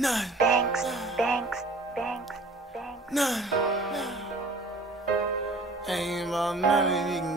None. Thanks, thanks, thanks, thanks. None. Ain't about nothing.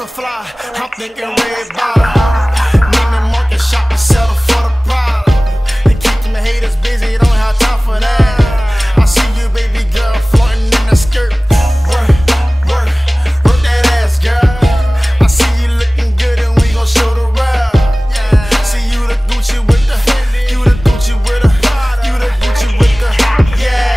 so fly. I'm thinking red bar. Neiman Marcus shop myself.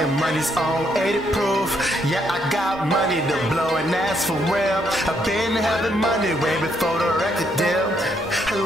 and money's on 80 proof. Yeah, I got money to blow and that's for real. I've been having money way before the record deal.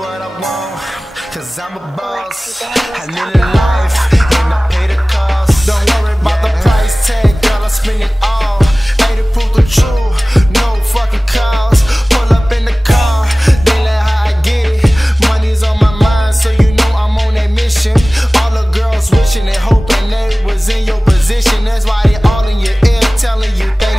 What I want, cause I'm a boss. I need a life.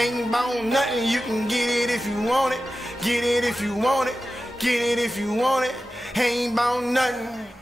ain't bound nothing. You can get it if you want it. Get it if you want it. Get it if you want it. Ain't bound nothing.